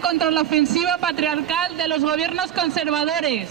contra la ofensiva patriarcal de los gobiernos conservadores.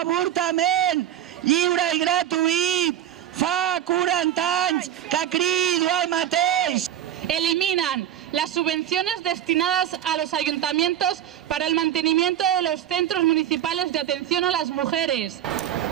Avortament lliure i gratuït fa 40 anys que crido el mateix. Eliminan las subvenciones destinadas a los ayuntamientos para el mantenimiento de los centros municipales de atención a las mujeres.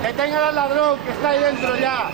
Detengan al ladrón que está ahí dentro ya.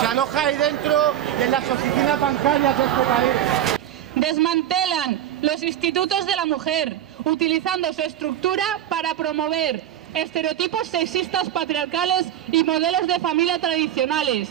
Se aloja ahí dentro en las oficinas bancarias de este país. Desmantelan los institutos de la mujer, utilizando su estructura para promover estereotipos sexistas patriarcales y modelos de familia tradicionales.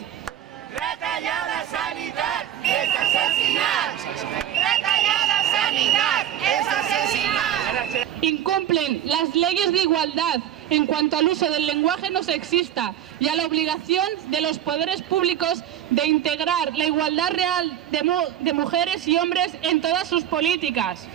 Incumplen las leyes de igualdad en cuanto al uso del lenguaje no sexista y a la obligación de los poderes públicos de integrar la igualdad real de, de mujeres y hombres en todas sus políticas.